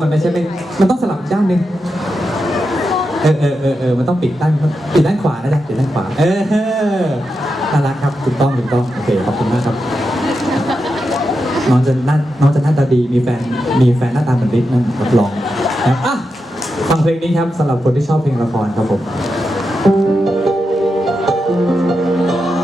มันไม่ใช่เป็นมันต้องสลับด้านหนึ่งเออเออเออเออมันต้องปิดด้านปิดด้านขวานะจ๊ะปิดด้านขวา เออน่ารักครับถูกต้องถูกต้อง โอเค ขอบคุณมากครับ น้องจะหน้าน้องจะหน้าตาดี มีแฟน มีแฟนหน้าตาเหมือนฤทธิ์นั่นรับรองนะอะฟังเพลงนี้ครับสำหรับคนที่ชอบเพลงละครครับผม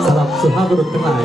สำหรับสุภาพบุรุษทั้งหลาย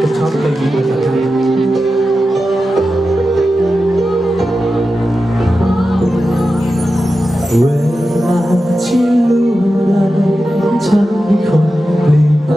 ผมชอบเพลงนี้มาจากใเวลาที่ล่วงเลยทำให้คนเปลี่ยนไป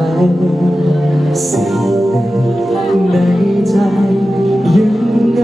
สิ่งหนึ่งในใจยังไง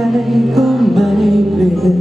ก็ไม่เปลี่ยน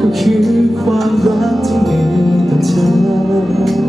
ก็คือความรักที่มีต่อเธอ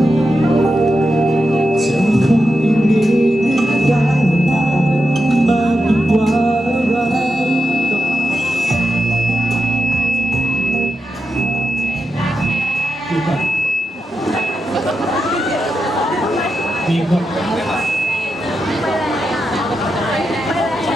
มีคน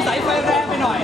สายไฟแรงไปหน่อย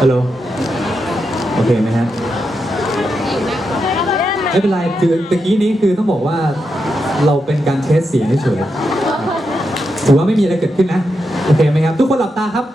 ฮัลโหล โอเคไหมฮะ ไม่เป็นไร คือตะกี้นี้คือต้องบอกว่าเราเป็นการเทสเสียงเฉยๆถือว่าไม่มีอะไรเกิดขึ้นนะ โอเคไหมครับ ทุกคนหลับตาครับ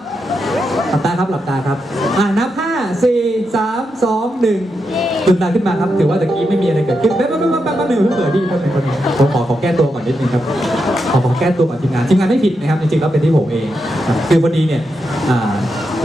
หลับตาครับ หลับตาครับ อ่านับห้าสี่สามสองหนึ่งลืมตาขึ้นมาครับ ถือว่าตะกี้ไม่มีอะไรเกิดขึ้นแป๊บแป๊บแป๊บ ผมขอขอแก้ตัวก่อนนิดนึงครับขอขอแก้ตัวก่อนทีมงานทีมงานไม่ผิดนะครับจริงๆแล้วเป็นที่ผมเองคือพอดีเนี่ยอ่า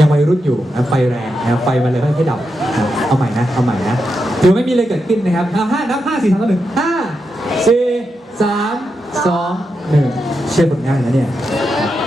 ยังวัยรุ่นอยู่นะไฟแรงนะครับไฟมันเลยค่อยๆดับนะครับเอาใหม่นะเอาใหม่นะถือไม่มีอะไรเกิดขึ้นนะครับอะห้านับห้าสี่สามสองหนึ่งห้าสี่สามสองหนึ่งเชื่อผลง่านนะเนี่ย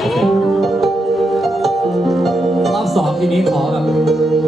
โอเครอบสองทีนี้ขอแบบ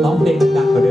ร้องเพลงดังกว่าเดิม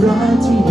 ควา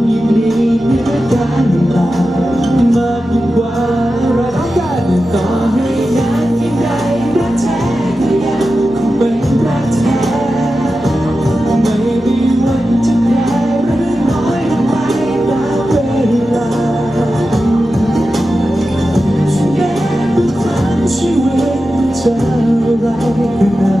อะไรกัน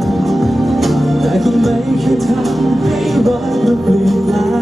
แต่คงไม่เคยทำให้รักเราเปลี่ยนแปลง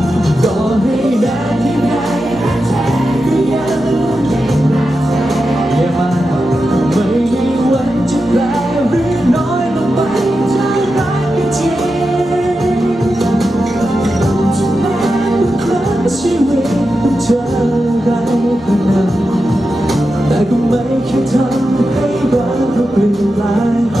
ไม่เคยทำให้รักเราเปลี่ยนแปลงไป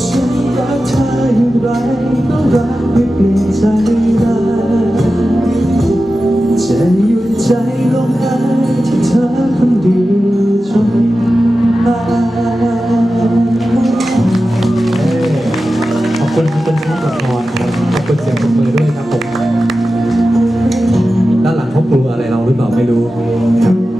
ฉันรักเธออย่างไรก็รักไม่เปลี่ยนใจได้จะหยุดใจลงได้ที่เธอคนเดียว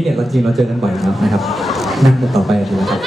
นี้เนี่ยเราจริงเราเจอกันบ่อยแล้วนะครับ นั่งกันต่อไปดีแล้วครับ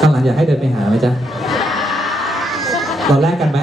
ข้างหลังอยากให้เดินไปหาไหมจ๊ะ เราแลกกันไหม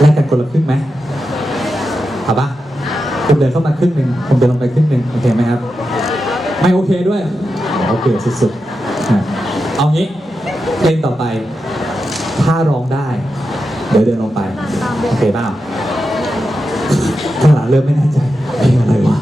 แลกกันคนละครึ่งไหมเอาปะคุณเดินเข้ามาครึ่งหนึ่งผมเดินลงไปครึ่งหนึ่งโอเคไหมครับ ไม่โอเคด้วยอ๋อโอเคสุดๆอะเอางี้เพลงต่อไป ถ้าร้องได้ เดี๋ยวเดินลงไป โอเคเปล่าข้างหลังเริ่มไม่แน่ใจเพลงอะไรวะ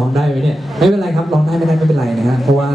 ร้องได้ไหมเนี่ยไม่เป็นไรครับร้องได้ไม่ได้ไม่เป็นไรนะฮะเพราะว่า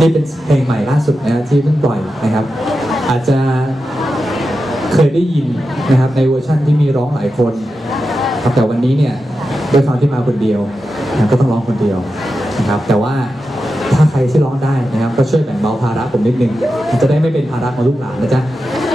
นี่เป็นเพลงใหม่ล่าสุดนะฮะที่เพิ่งปล่อยนะครับ อาจจะเคยได้ยินนะครับในเวอร์ชั่นที่มีร้องหลายคนครับแต่วันนี้เนี่ยด้วยความที่มาคนเดียวนะก็ต้องร้องคนเดียวนะครับ แต่ว่าถ้าใครที่ร้องได้นะครับ ก็ช่วยแบ่งเบาภาระผมนิดนึงจะได้ไม่เป็นภาระของลูกหลานนะจ๊ะ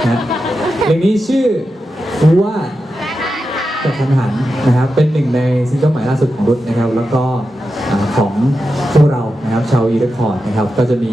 นะเพลงนี้ชื่อว่า กระทันหันนะครับเป็นหนึ่งในซิงเกิลใหม่ล่าสุดของรุ่นนะครับ แล้วก็อ่าของพวกเรานะครับชาวอีเรคคอร์ดนะครับก็จะมี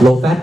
โลแฟต